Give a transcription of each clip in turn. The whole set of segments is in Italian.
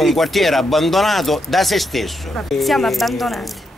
un quartiere abbandonato da se stesso. Siamo abbandonati.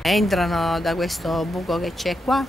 Entrano da questo buco che c'è qua,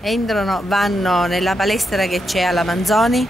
entrano, vanno nella palestra che c'è alla Manzoni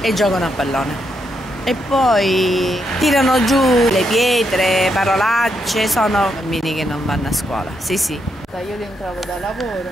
e giocano a pallone. E poi tirano giù le pietre, parolacce, sono bambini che non vanno a scuola, sì sì. Io rientravo da lavoro,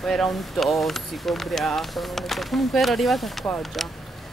poi era un tossico, ubriaco, non lo so. Comunque ero arrivata qua già.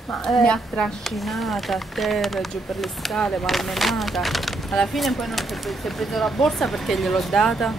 Ma, Mi ha trascinata a terra, giù per le scale, malmenata. Alla fine poi non si è, preso, la borsa perché gliel'ho data.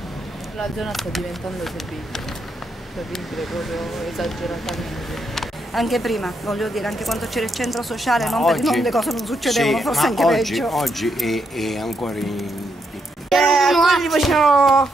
La zona sta diventando terribile. Terribile, proprio esageratamente. Anche prima, voglio dire, anche quando c'era il centro sociale, Ma non, per- non le cose non succedevano, sì, forse anche oggi, peggio. Oggi è, è ancora in... Eh, quelli facevano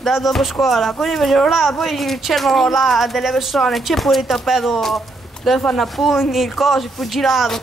da dopo scuola, quelli facevano là, poi c'erano là delle persone, c'è pure il tappeto dove fanno a pugni, il coso, il pugilato.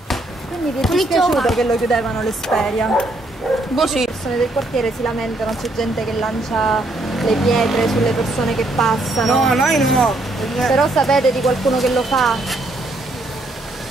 Quindi vi è dispiaciuto che lo chiudevano l'Esperia? Così. Le persone del quartiere si lamentano, c'è gente che lancia le pietre sulle persone che passano. No, noi no. Però sapete di qualcuno che lo fa?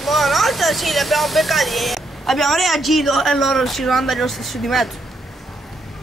No, una volta sì, li abbiamo beccati. Abbiamo reagito e loro si sono andati lo stesso di mezzo.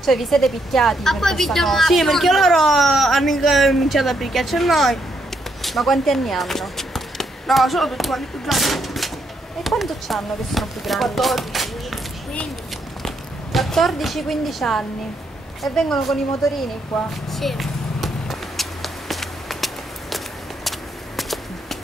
Cioè vi siete picchiati Ah, per poi vi cosa? Sì, perché loro hanno cominciato a picchiarci a noi. Ma quanti anni hanno? No, solo per quelli più grandi. E quanto c'hanno che sono più grandi? 14. 14-15 anni. E vengono con i motorini qua. Sì.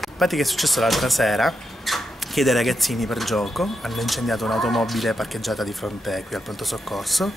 Infatti che è successo l'altra sera che dei ragazzini per gioco hanno incendiato un'automobile parcheggiata di fronte qui al pronto soccorso.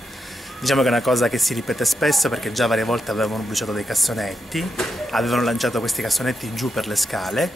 Diciamo che è una cosa che si ripete spesso perché già varie volte avevano bruciato dei cassonetti, avevano lanciato questi cassonetti giù per le scale.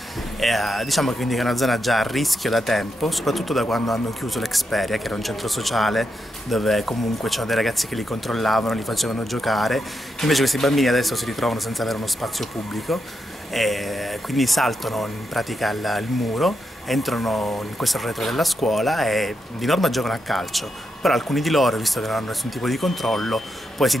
E eh, diciamo quindi che è una zona già a rischio da tempo, soprattutto da quando hanno chiuso l'Experia, che era un centro sociale dove comunque c'erano dei ragazzi che li controllavano, li facevano giocare, invece questi bambini adesso si ritrovano senza avere uno spazio pubblico e quindi saltano in pratica il, il muro, entrano in questo retro della scuola e di norma giocano a calcio, però alcuni di loro, visto che non hanno nessun tipo di controllo, poi si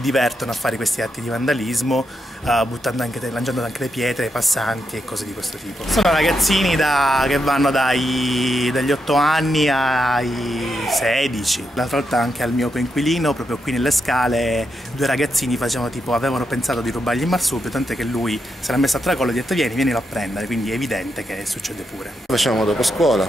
divertono a fare questi atti di vandalismo, eh, buttando anche, lanciando anche le pietre ai passanti e cose di questo tipo. Sono ragazzini da- che vanno dai, dagli 8 anni ai 16. L'altra volta anche al mio coinquilino, proprio qui nelle scale, due ragazzini facevano tipo, avevano pensato di rubargli il marsupio, tant'è che lui si era messo a tracollo e ha detto vieni, vienilo a prendere, quindi è evidente che succede pure. Facevamo dopo scuola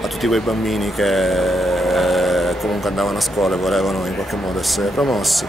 a tutti quei bambini che comunque andavano a scuola e volevano in qualche modo essere promossi.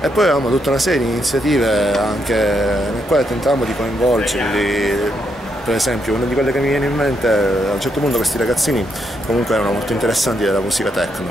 E poi avevamo tutta una serie di iniziative anche nel quale tentavamo di coinvolgerli. Per esempio una di quelle che mi viene in mente a un certo punto questi ragazzini comunque erano molto interessanti della musica techno.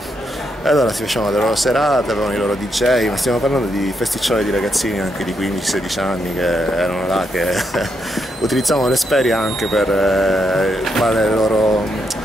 E allora si facevano le loro serate, avevano i loro DJ, ma stiamo parlando di festicciole di ragazzini anche di 15-16 anni che erano là, che utilizzavano l'Esperia anche per eh, fare le loro...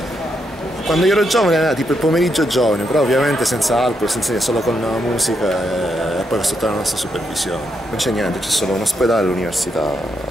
Quando io ero giovane era tipo il pomeriggio giovane, però ovviamente senza alcol, senza solo con la musica e poi sotto la nostra supervisione. Non c'è niente, c'è solo un ospedale e l'università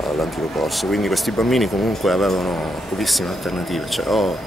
all'antico corso, quindi questi bambini comunque avevano pochissime alternative, cioè o,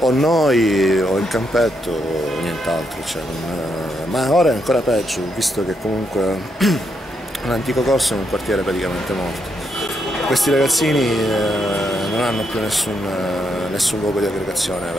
o noi o il campetto o nient'altro, cioè non- ma ora è ancora peggio, visto che comunque l'antico corso è un quartiere praticamente morto. Questi ragazzini eh, non hanno più nessun, eh, nessun luogo di aggregazione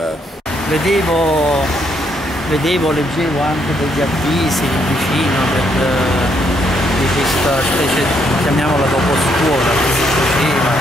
vedevo, vedevo, leggevo anche degli avvisi vicino per, eh, di questa specie, chiamiamola dopo scuola, che si faceva,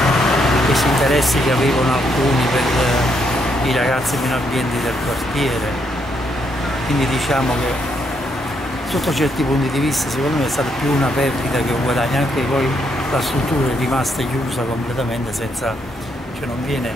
questi interessi che avevano alcuni per eh, i ragazzi meno abbienti del quartiere. Quindi diciamo che sotto certi punti di vista secondo me è stata più una perdita che un guadagno, anche poi la struttura è rimasta chiusa completamente senza, non viene,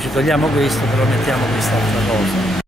ci togliamo questo però mettiamo quest'altra cosa.